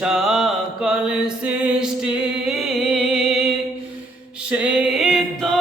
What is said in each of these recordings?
সকল সৃষ্টি সেই তো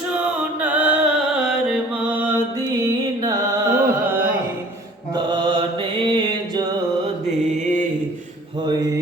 সোনার মদিনায় দনে যদি হইতাম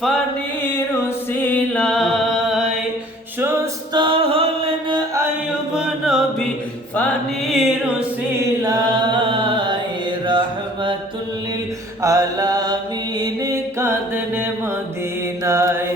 ফানির উসিলায় সুস্থ হলেন আয়ুব নবী ফানির উসিলায় রহমতুল্লিল আলামিন কাদন মদিনায়।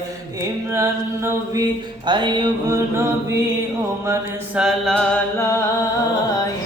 ইমরান নবী আয়ুব নবী ওমর সালালাই।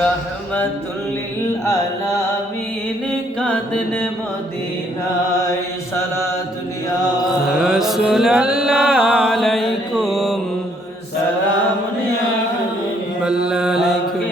রহমতুল্লিল আলামিন কাদন মদিনায়। রসুল আলাইকুম। সালাম আলাইকুম।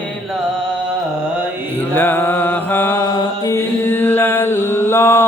ইলাহা ইল্লাল্লাহ।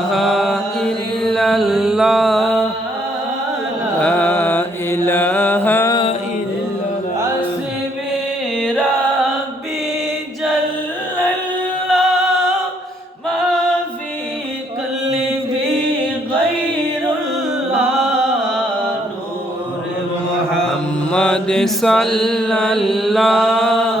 محمد صلى الله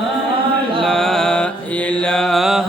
لا إله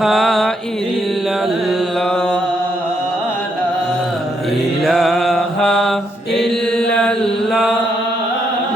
إلا الله لا إله إلا الله.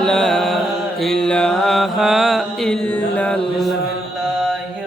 لا إله إلا الله.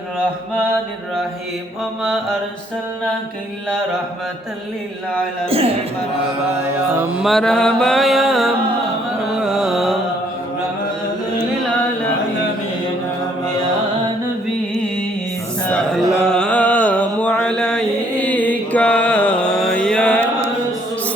الرحمن الرحيم وما أرسلناك إلا رحمة للعالمين مرحبا يا مرحبا يا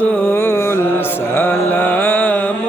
রসুল সালাম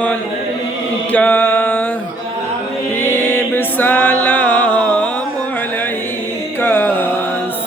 হাবিব সালাম আলাইকা।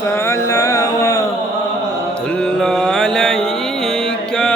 সালাওয়াতুল্লাহ আলাইকা।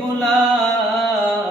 গুলামে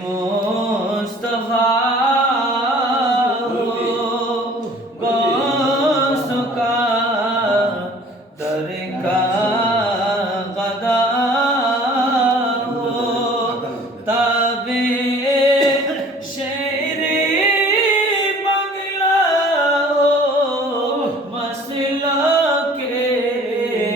মুস্তাফা গোসকা তরিকা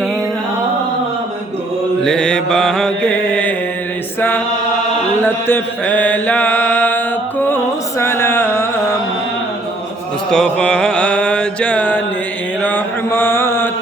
رام لے بہگے رسالت سلام۔ مصطفیٰ جان رحمت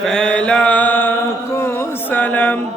پھیلا کو سلام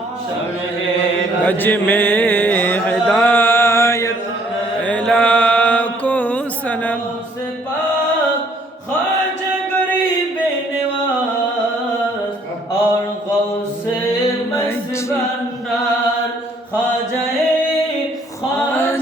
حج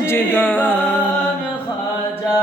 জিগান খাজা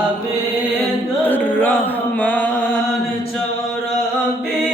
আবেদুর রহমান চৌরবি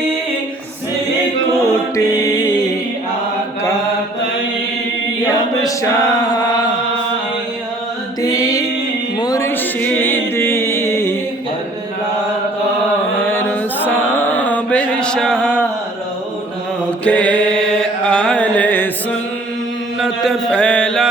শ্রীকুটি আকা শাহাদি মুর্শিদি সাবির শাহ কে আলে সুন্নত ফেলা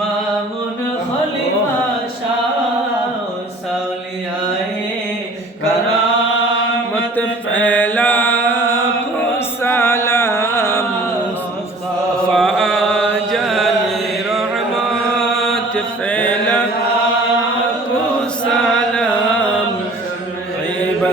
মামুন খলিফা শাহ সাউলিয়ায়ে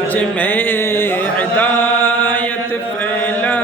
बज में हिदायत फैला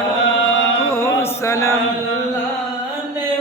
को सलाम ने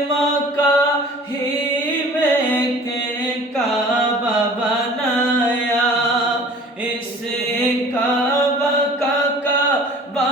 में के काबा बनाया। इस काबा का काबा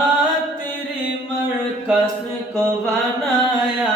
को बनाया।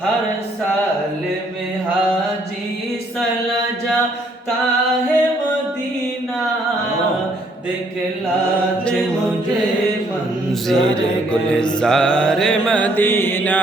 हर साल में हाजी सला जाता मंजिर गुलजार मदीना।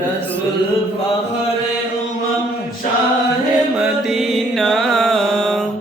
रसूल फखर उमम शाह मदीना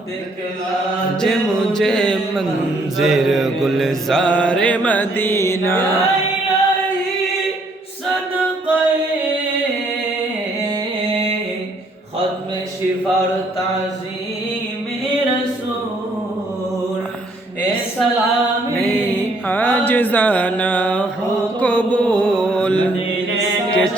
दिखला जे मुझे मंजिर गुलजार मदीना। सदक़े खत्म शिफार ताज़ीम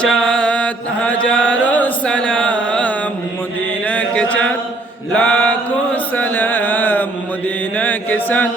চাঁদ হাজারো সালাম মদিনা কে চাঁদ লাখো সালাম মদিনা কে সাথ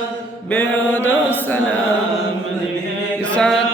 বেহদ সালাম সাথ